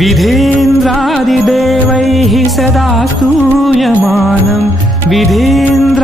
विधीन्द्रादिदेवैः सदा स्तूयमानं विधीन्द्रादिदेवैः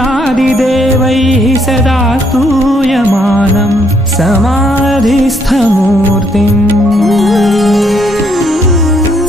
सदा स्तूयमानं समाधिस्थमूर्तिम्।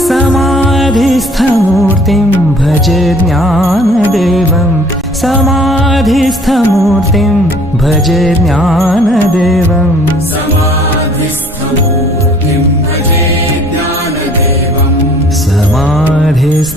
समाधिस्थमूर्तिं भज ज्ञानदेवं समाधिस्थमूर्तिं भज ज्ञानदेवम्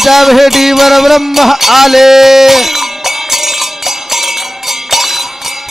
पुंडलिकाच्या भेटीवर ब्रह्म आले.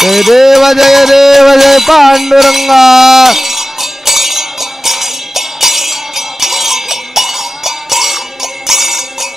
जय देव जय देव जय पांडुरंगा.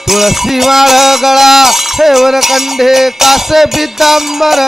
तुळसी माळ गळा हेवर कंढे कासे पितांबर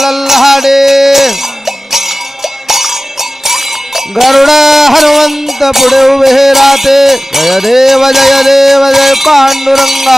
लल्हाडे गरुड हनुमंत पुढे उभे राहते. जय देव जय देव जय पांडुरंगा.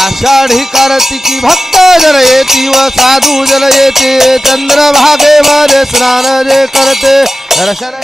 आषाढी कार्तिकी भक्त जर येती व साधू जर येते चंद्रभागेमध्ये स्नान जे करते. दर्शन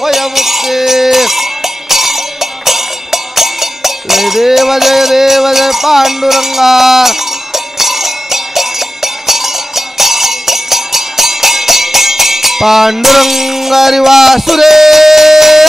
होय मुक्ते. जय देव जय देव जय पांडुरंगा. पांडुरंगारी वासुरे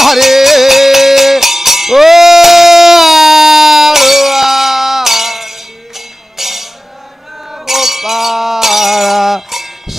हरे! ओ!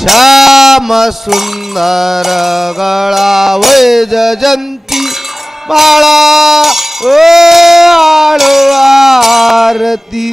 श्याम सुंदर गळा वै जयंती बाळा ओ आरती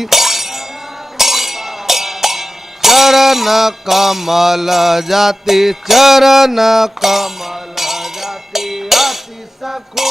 कमल जाते चरण कमल जाते अति सखो।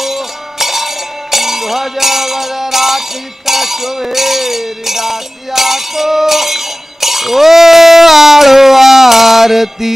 ध्वज वदराचित शोभेरी दासिया तो ओ आळो आरती।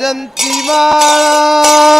जयंती माळा।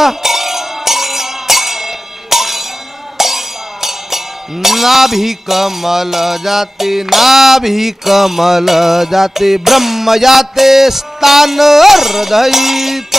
नाभी कमल जाते नाभी कमल जाते ब्रह्म जाते स्थान हृदयित।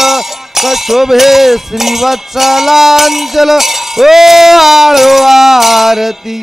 शोभे श्रीवत्सलांचल ओ आळो आरती।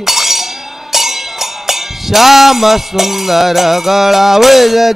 श्याम सुंदर गळा वै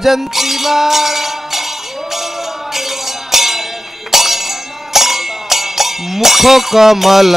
मुख कमल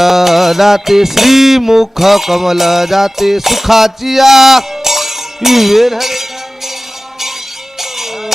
जाते श्री मुख कमल जाते सुखाचिया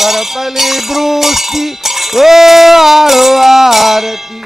हरपली दृष्टी ओ आळो आरती.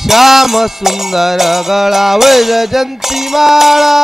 श्याम सुंदर गळा जयंती जंती माळा.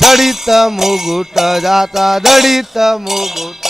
जडित मुगुट जाता दडित मुगुट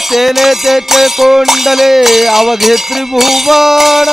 तेने तेचे कोंडले अवघे त्रिभुवन.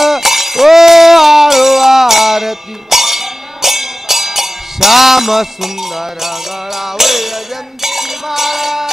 ओ आळो आरती. श्याम सुंदर माळा.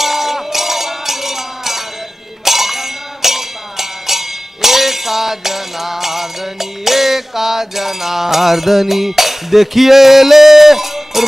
एका जनार्दनी एका जनार्दनी देखिएले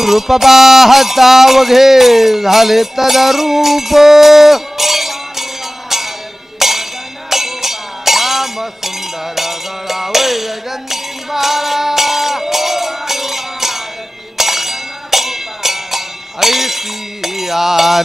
रूप पाहता वघे झाले तद रूप.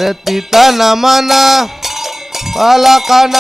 आरती तन मना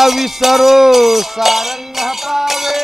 विसरो सारंग पावे.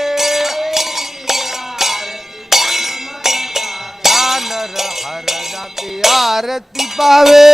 आरती पावे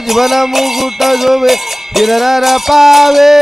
जीवन मुकुट जोवे फिरनर पावे.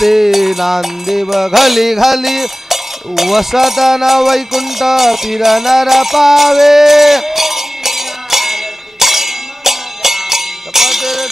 ते नांदेव घाली घाली वसतन वैकुंठ फिरणार पावे.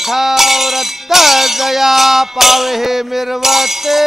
तीर्थावरत्त जया पावे मिरवते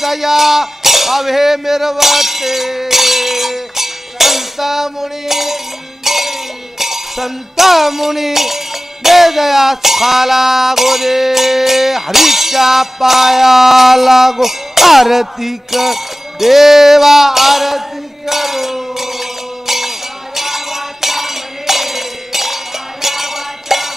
जया पावे मिरवते। संत मुनी संत मुनी दे जया सुखाला गो दे हरीच्या पाया लागो आरती कर देवा आरती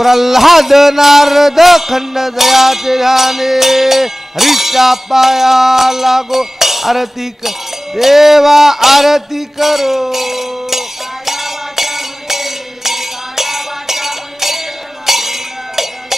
प्रल्हाद नारद खंड दयाचे ध्याने हरीच्या पाया लागो आरती क देवा आरती करो.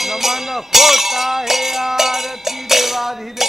नमन होता है आरती देवाधिदे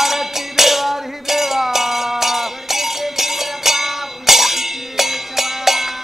आरती देवाधिदेवा.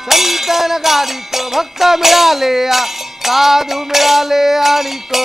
संतन गारिक भक्त मिळाले आ, साधू मिळाले आणि तो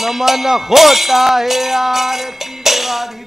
नमन होत आहे आरती देवारी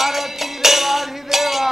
आरती देवारी देवा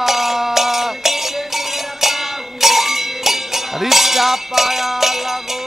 रिक्षा पाया लागो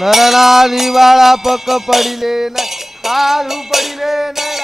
नरना दिवाळा पक पडिले नाही साधू पडिले नाही.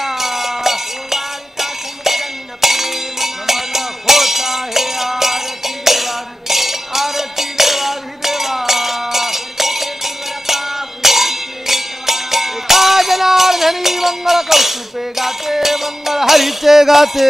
जनार्दनी मंगळ कौस्तुपे गाते मंगळ हरीचे गाते।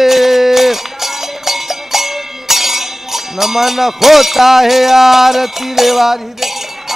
नमन होत आहे आरती देवारी दे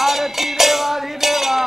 आरती देवारी देवा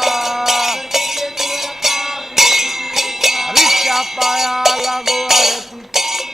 हरीच्या पाया लागो आरती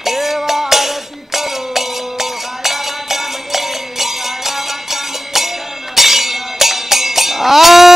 देवा आरती करो। आ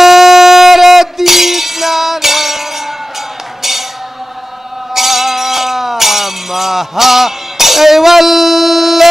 महा कैवल्य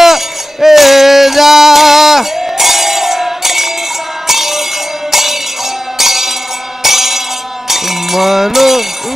मनु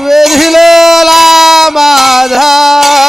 वेधिलेला माझा.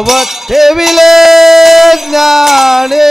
नाव ठेविले ज्ञाने.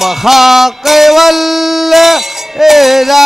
महाकैवल्य एरा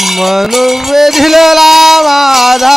मनु वेधिलला माझा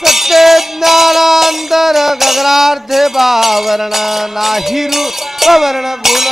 सत्य ज्ञानांतर गगनार्थे पावर्ण नाही रूपवर्ण गुण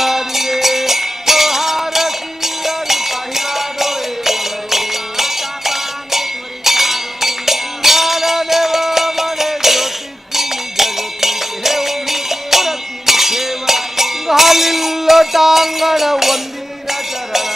घालील ಒಂದಿರ वंदिर चरणा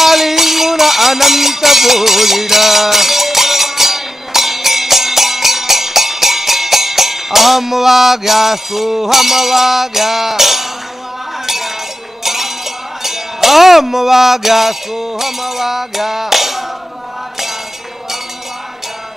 आलिंगुन अनंत बोलिना अहम वाग्या सोहम वाग्या अहम वाग्या सोहम वाग्या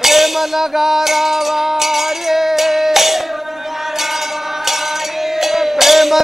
प्रेम नगारा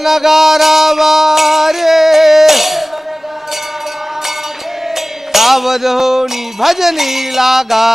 प्रेम नगारा वारे सावध होणी भजनी लागा।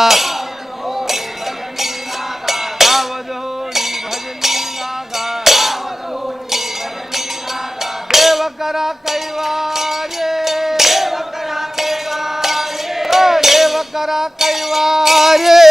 सावध होणी भजनी लागा। देव करा कैवारे। देव करा कैवारे।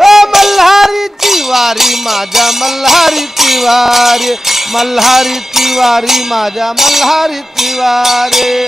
ओ तिवारी वारी माझ्या मल्हारी तिवारी. मल्हारी तिवारी माझ्या मल्हारी वारी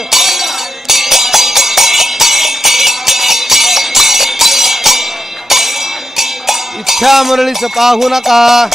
इच्छा मुरळीचं पाहू नका.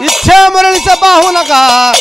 इच्छा मुरळीचं पाहू नका.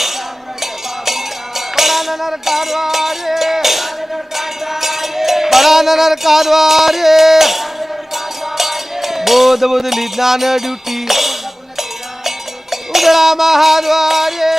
पडा कारवारे पडा कारवारे बोध बुधली ज्ञान ड्युटी. उदळा महाद्वारे.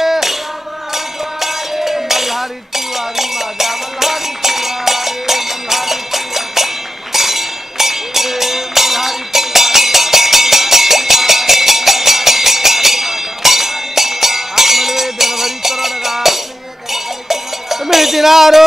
मल्हारीची वारी माझ्या मल्हारीची वारी मल्हारीची मिळतीनारो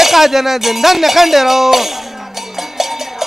एका जन धन्य खंडेराव.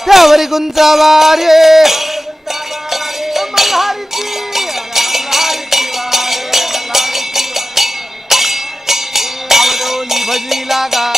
त्यावरी गुंचावार भजनी लागा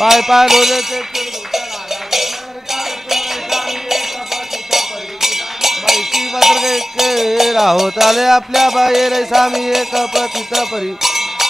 पाय पाय रोजाचे माहिती राहोत आले आपल्या बाहेर स्वामी एक पतित परी.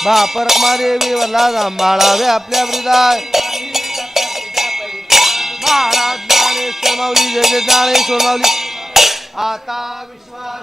बापर मारे विवला सांभाळावे आपल्या हृदय महाराज ज्ञानेश्वर माऊली जय जय ज्ञानेश्वर माऊली. आता विश्वास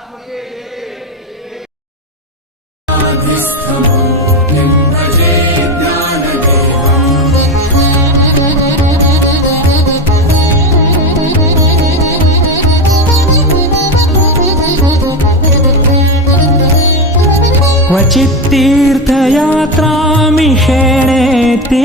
क्वचित् तीर्थयात्रामिषेणेति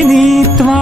नीत्वा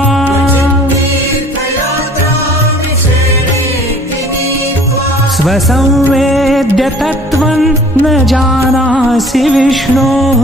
स्वसंवेद्यतत्त्वं न जानासि विष्णोः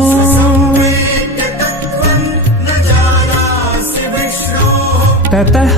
ततः